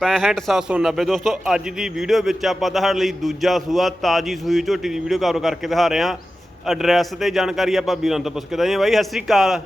65790 ਦੋਸਤੋ ਅੱਜ ਦੀ ਵੀਡੀਓ ਵਿੱਚ ਆਪਾਂ ਤੁਹਾਡੇ ਲਈ ਦੂਜਾ ਸੂਆ ਤਾਜੀ ਸੂਈ ਝੋਟੀ ਦੀ ਵੀਡੀਓ ਕਵਰ ਕਰਕੇ ਦਿਖਾ ਰਹੇ ਹਾਂ। ਐਡਰੈਸ ਤੇ ਜਾਣਕਾਰੀ ਆਪਾਂ ਵੀਰਾਂ ਤੋਂ ਪੁੱਛ ਕੇ ਦਈਏ ਬਾਈ ਸਤਿ ਸ੍ਰੀ ਅਕਾਲ।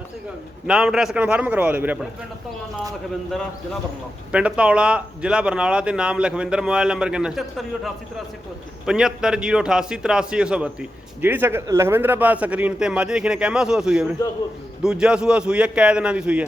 ਨਾਮ ਐਡਰੈਸ ਕਨਫਰਮ ਕਰਵਾ ਦਿਓ ਵੀਰੇ ਆਪਣਾ। ਪਿੰਡ ਧੌਲਾ ਨਾਮ ਲਖਵਿੰਦਰ ਜ਼ਿਲ੍ਹਾ ਬਰਨਾਲਾ। ਪਿੰਡ ਧੌਲਾ ਜ਼ਿਲ੍ਹਾ ਬਰਨਾਲਾ ਤੇ ਨਾਮ ਲਖਵਿੰਦਰ ਮੋਬਾਈਲ ਨੰਬਰ ਕਿੰਨਾ? 78088 7508838132 ਜਿਹੜੀ ਸਕ- ਲਖਵਿੰਦਰ ਆਪਾਂ ਸਕਰੀਨ ਤੇ ਮੱਝ ਦੇਖੀ ਨੇ ਕਹਿਮਾ ਸੂਆ ਸੂਈ ਹੈ ਵੀਰੇ? ਦੂਜਾ ਸੂਆ ਸੂਈ ਹੈ ਕੈ ਦਿਨਾਂ ਦੀ ਸੂਈ ਹੈ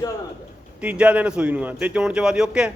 ਤੀਜਾ ਦਿਨ ਸੂਈ ਨੂੰ ਆ। ਤੇ ਚੋਣ ਚਵਾਦੀ ਓਕੇ? ਹੈ?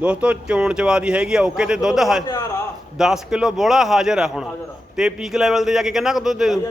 ਦੋਸਤੋ ਚੋਣ ਚਵਾਦੀ ਹੈਗੀ ਆ ਓਕੇ ਤੇ ਦੁੱਧ ਹਾ- ਤਿਆਰ ਆ। 10 ਕਿਲੋ ਬੋਲਾ ਹਾਜ਼ਰ ਆ ਹੁਣ। ਹਾਜ਼ਰ ਆ। ਤੇ ਪੀਕ ਲੈਵਲ ਤੇ ਜਾ ਕੇ ਕਿੰਨਾ ਕੁ ਦੁੱਧ ਦੇ ਦੂ?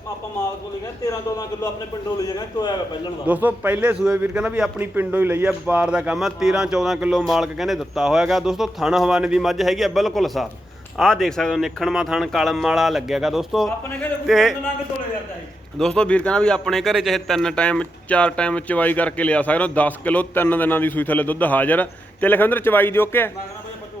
ਆਪਾਂ ਮਾਲ ਕੋਲ ਲਿਖਿਆ 13 14 ਕਿਲੋ ਆਪਣੇ ਪਿੰਡੋਂ ਲਈ ਜਾਗਾ ਚੋਇਆ ਵਾ ਪਹਿਲਣ ਦਾ। ਦੋਸਤੋ ਪਹਿਲੇ ਸੂਏ ਵੀਰ ਕਹਿੰਦਾ ਵੀ ਆਪਣੀ ਪਿੰਡੋਂ ਹੀ ਲਈ ਆ ਵਪਾਰ ਦਾ ਕੰਮ ਆ 13 14 ਕਿਲੋ ਮਾਲਕ ਕਹਿੰਦੇ ਦਿੱਤਾ ਹੋਇਆਗਾ। ਦੋਸਤੋ ਥਣ ਹਵਾਨੇ ਦੀ ਮੱਝ ਹੈਗੀ ਆ ਬਿਲਕੁਲ ਸਾਫ਼। ਆਹ ਦੇਖ ਸਕਦੇ ਹੋ ਨਿਖਣਮਾ ਥਣ ਕਲਮ ਵਾਲਾ ਲੱਗਿਆਗਾ ਦੋਸਤੋ। ਆਪਣੇ ਘਰੇ ਕੋਈ ਤੇ- ਦੋਸਤੋ ਵੀਰ ਕਹਿੰਦਾ ਵੀ ਆਪਣੇ ਘਰੇ ਚਾਹੇ ਤਿੰਨ ਟਾਈਮ ਚਾਰ ਟਾਈਮ ਚਵਾਈ ਕਰਕੇ ਲਿਆ ਸਕਦੇ ਹੋ 10 ਕਿਲੋ ਤਿੰਨ ਦਿਨਾਂ ਦੀ ਸੂਈ ਥੱਲੇ ਦੁੱਧ ਹਾਜ਼ਰ। ਤੇ ਲਖਵਿੰਦਰ ਚਵਾਈ ਦੀ ਓਕੇ ਮੈਂ ਕਹਿੰਦਾ ਬਈ ਆਪਾਂ ਚੋ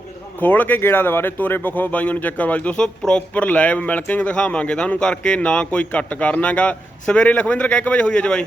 ਕੇ ਖੋਲ ਕੇ ਗੇੜਾ ਦਵਾਰੇ ਤੋਰੇ ਪਖੋ ਬਾਈਆਂ ਨੂੰ ਚੈੱਕ ਕਰਵਾ ਦੋਸਤੋ ਪ੍ਰੋਪਰ ਲੈਬ ਮਿਲਕਿੰਗ ਦਿਖਾਵਾਂਗੇ ਤੁਹਾਨੂੰ ਕਰਕੇ ਨਾ ਕੋਈ ਕੱਟ ਕਰਨਾਗਾ। ਸਵੇਰੇ ਲਖਵਿੰਦਰ ਕਿੰਨੇ ਕੁ ਵਜੇ ਹੋਈ ਹੈ ਜਵਾਈ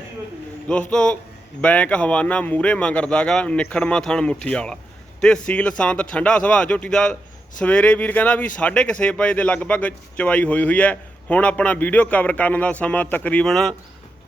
ਦੋਸਤੋ ਬੈਕ ਹਵਾਨਾ ਮੂਰੇ ਮੰਗਰਦਾਗਾ ਨਿਖੜਮਾ ਥਣ ਮੁੱਠੀ ਵਾਲਾ। ਤੇ ਸੀਲ ਸੰਤ ਠੰਡਾ ਸੁਭਾਅ ਝੋਟੀ ਦਾ ਸਵੇਰੇ ਵੀਰ ਕਹਿੰਦਾ ਵੀ 6:30 ਵਜੇ ਦੇ ਲਗਭਗ ਚਵਾਈ ਹੋਈ ਹੋਈ ਹੈ। ਹੁਣ ਆਪਣਾ ਵੀਡੀਓ ਕਵਰ ਕਰਨ ਦਾ ਸਮਾਂ ਤਕਰੀਬਨ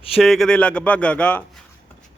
6 ਦੇ ਲਗਭਗ ਹੈਗਾ।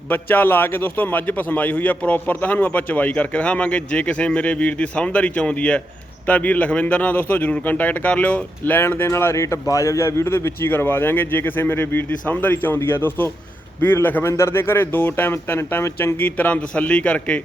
ਬੱਚਾ ਲਾ ਕੇ ਦੋਸਤੋ ਮੱਝ ਪਸਮਾਈ ਹੋਈ ਹੈ ਪ੍ਰੋਪਰ ਤੁਹਾਨੂੰ ਆਪਾਂ ਚਵਾਈ ਕਰਕੇ ਦਿਖਾਵਾਂਗੇ। ਜੇ ਕਿਸੇ ਮੇਰੇ ਵੀਰ ਦੀ ਸਮਝਦਾਰੀ ਆਉਂਦੀ ਹੈ, ਤਾਂ ਵੀਰ ਲਖਵਿੰਦਰ ਨਾਲ ਦੋਸਤੋ ਜਰੂਰ ਕੰਟੈਕਟ ਕਰ ਲਿਓ। ਲੈਣ ਦੇਣ ਵਾਲਾ ਰੇਟ ਬਾਜਬ ਜਾਂ ਵੀਡੀਓ ਦੇ ਵਿੱਚ ਹੀ ਕਰਵਾ ਦਿਆਂਗੇ। ਜੇ ਕਿਸੇ ਮੇਰੇ ਵੀਰ ਦੀ ਸਮਝਦਾਰੀ 'ਚ ਆਉਂਦੀ ਹੈ ਦੋਸਤੋ, ਵੀਰ ਲਖਵਿੰਦਰ ਦੇ ਘਰੇ ਦੋ ਟਾਈਮ ਤਿੰਨ ਟਾਈਮ ਚੰਗੀ ਤਰ੍ਹਾਂ ਤਸੱਲੀ ਕਰਕੇ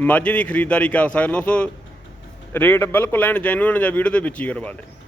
ਮੱਝ ਦੀ ਖਰੀਦਦਾਰੀ ਕਰ ਸਕਦੇ ਦੋਸਤੋ। ਰੇਟ ਬਿਲਕੁਲ ਐਨ ਜੈਨੂਇਨ ਜਾਂ ਵੀਡੀਓ ਦੇ ਵਿੱਚ ਹੀ ਕਰਵਾ ਦਿਆਂਗੇ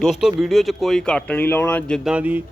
ਦੋਸਤੋ, ਵੀਡੀਓ 'ਚ ਕੋਈ ਕੱਟ ਨਹੀਂ ਲਾਉਣਾ, ਜਿੱਦਾਂ ਦੀ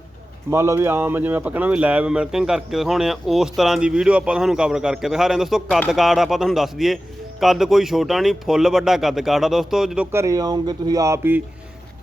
ਮੰਨ ਲਓ ਵੀ ਆਮ ਜਿਵੇਂ ਆਪਾਂ ਕਹਿੰਦਾ ਵੀ ਲਾਈਵ ਮਿਲਕਿੰਗ ਕਰਕੇ ਦਿਖਾਉਣੇ ਆ, ਉਸ ਤਰ੍ਹਾਂ ਦੀ ਵੀਡੀਓ ਆਪਾਂ ਤੁਹਾਨੂੰ ਕਵਰ ਕਰਕੇ ਦਿਖਾ ਰਹੇ ਹਾਂ। ਦੋਸਤੋ, ਕੱਦ ਕਾਠ ਆਪਾਂ ਤੁਹਾਨੂੰ ਦੱਸ ਦਈਏ, ਕੱਦ ਕੋਈ ਛੋਟਾ ਨਹੀਂ, ਫੁੱਲ ਵੱਡਾ ਕੱਦ ਕਾਠ ਆ। ਦੋਸਤੋ, ਜਦੋਂ ਘਰੇ ਆਓਗੇ, ਤੁਸੀਂ ਆਪ ਹੀ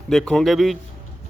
ਦੇਖੋਗੇ ਵੀ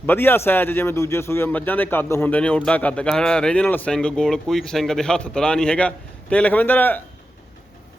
ਵਧੀਆ ਸਾਈਜ਼ ਜਿਵੇਂ ਦੂਜੇ ਸੂਏ ਮੱਝਾਂ ਦੇ ਕੱਦ ਹੁੰਦੇ ਨੇ, ਓਡਾ ਕੱਦ ਕਾਠ ਰੀਜਨਲ ਸਿੰਘ ਗੋਲ, ਕੋਈ ਸਿੰਘ ਦੇ ਹੱਥ ਤਰ੍ਹਾਂ ਨਹੀਂ ਹੈਗਾ। ਤੇ ਲਖਵਿੰਦਰ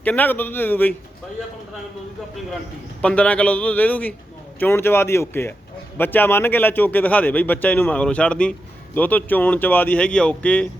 ਕਿੰਨਾ ਕੁ ਦੁੱਧ ਦੇ ਦੂ ਬਈ? ਬਾਈ ਆ 15 ਕਿਲੋ ਦੀ ਤਾਂ ਆਪਣੀ ਗਾਰੰਟੀ ਹੈ। 15 ਕਿਲੋ ਦੁੱਧ ਦੇ ਦੂਗੀ? ਚੋਣ ਚਵਾ ਦੀ ਓਕੇ ਆ। ਬੱਚਾ ਮੰਨ ਕੇ ਲੈ ਚੋਕ ਦਿਖਾ ਦੇ ਬਈ ਬੱਚਾ ਇਹਨੂੰ ਮਗਰੋਂ ਛੱਡ ਦੀ। ਦੋਸਤੋ ਚੋਣ ਚਵਾ ਦੀ ਹੈਗੀ ਆ ਓਕੇ।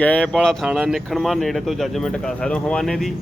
ਗੈਪ ਵਾਲਾ ਥਾਣਾ ਨਿਖਣਮਾ ਨੇੜੇ ਤੋਂ ਜੱਜਮੈਂਟ ਕਰ ਸਕਦੇ ਹੋ ਹਵਾਨੇ ਦੀ।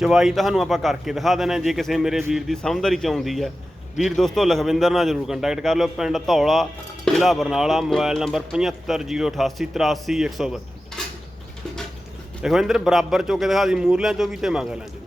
ਚਵਾਈ ਤੁਹਾਨੂੰ ਆਪਾਂ ਕਰਕੇ ਦਿਖਾ ਦੇਣਾ ਜੇ ਕਿਸੇ ਮੇਰੇ ਵੀਰ ਦੀ ਸਮਝਦਾਰੀ ਚਾਹੁੰਦੀ ਹੈ। ਵੀਰ ਦੋਸਤੋ ਲਖਵਿੰਦਰ ਨਾਲ ਜਰੂਰ ਕੰਟੈਕਟ ਕਰ ਲਿਓ। ਪਿੰਡ ਧੌਲਾ ਜ਼ਿਲ੍ਹਾ ਬਰਨਾਲਾ ਮੋਬਾਈਲ ਨੰਬਰ 7508883132 ਲਖਵਿੰਦਰ ਬਰਾਬਰ ਚੋ ਕੇ ਦਿਖਾ ਦੀ, ਮੂਰਲਿਆਂ ਚੋਂ ਵੀ ਤੇ ਮੰਗਲਿਆਂ ਚੋਂ ਵੀ।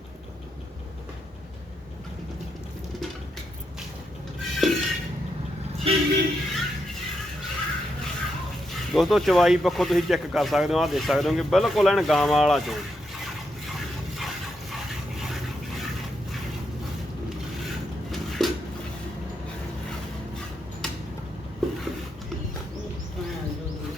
ਦੋਸਤੋ, ਚਵਾਈ ਪੱਖੋਂ ਤੁਸੀਂ ਚੈੱਕ ਕਰ ਸਕਦੇ ਹੋ, ਆਹ ਦੇਖ ਸਕਦੇ ਹੋ ਕਿ ਬਿਲਕੁਲ ਐਨ ਗਾਵਾਂ ਵਾਲਾ ਚੋਣ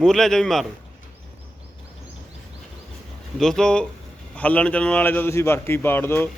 ਮੂਰਲੇ ਜੋ ਵੀ ਮਾਰ। ਦੋਸਤੋ ਹੱਲਣ ਚੱਲਣ ਵਾਲੇ ਤਾਂ ਤੁਸੀਂ ਵਰਕ ਹੀ ਪਾੜ ਦਿਓ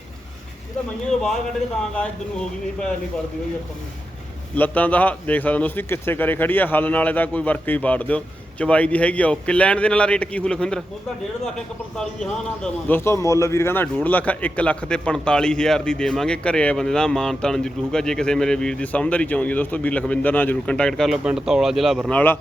ਇਹ ਤਾਂ ਮਈਆਂ ਤੋਂ ਬਾਹਰ ਕੱਢ ਕੇ ਤਾਂ ਗਾ ਇੱਧਰ ਨੂੰ ਹੋ ਗਈ ਨਹੀਂ ਪੈਰ ਨਹੀਂ ਪੜਦੀ ਹੋਈ ਆਪਾਂ ਨੂੰ। ਲੱਤਾਂ ਦਾ ਦੇਖ ਸਕਦੇ ਹੋ ਤੁਸੀਂ ਕਿੱਥੇ ਕਰੇ ਖੜੀ ਆ ਹੱਲਣ ਵਾਲੇ ਦਾ ਕੋਈ ਵਰਕ ਹੀ ਪਾੜ ਦਿਓ। ਚਵਾਈ ਦੀ ਹੈਗੀ ਆ ਓਕੇ। ਲੈਣ ਦੇ ਨਾਲ ਰੇਟ ਕੀ ਹੂ ਲਖਵਿੰਦਰ? ਉਹ ਤਾਂ 1.5 ਲੱਖ 145 ਦੀ ਹਾਂ ਨਾ ਦਵਾਂ ਦੋਸਤੋ ਮੁੱਲ ਵੀਰ ਕਹਿੰਦਾ 2 ਲੱਖ 1 ਲੱਖ ਤੇ 45000 ਦੀ ਦੇਵਾਂਗੇ। ਘਰੇ ਆਏ ਬੰਦੇ ਦਾ ਮਾਨ ਤਾਨ ਜ਼ਰੂਰ ਹੋਊਗਾ। ਜੇ ਕਿਸੇ ਮੇਰੇ ਵੀਰ ਦੀ ਸਮਝਦਾਰੀ ਚਾਹੁੰਦੀ ਹੈ ਦੋਸਤੋ ਵੀਰ ਲਖਵਿੰਦਰ ਨਾਲ ਜਰੂਰ ਕੰਟੈਕਟ ਕਰ ਲਓ। ਪਿੰਡ ਧੌਲਾ ਜ਼ਿਲ੍ਹਾ ਬਰਨਾਲਾ।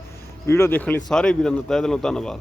ਵੀਡੀਓ ਦੇਖਣ ਲਈ ਸਾਰੇ ਵੀਰਾਂ ਦਾ ਤਹਿ ਦਿਲੋਂ ਧੰਨਵਾਦ।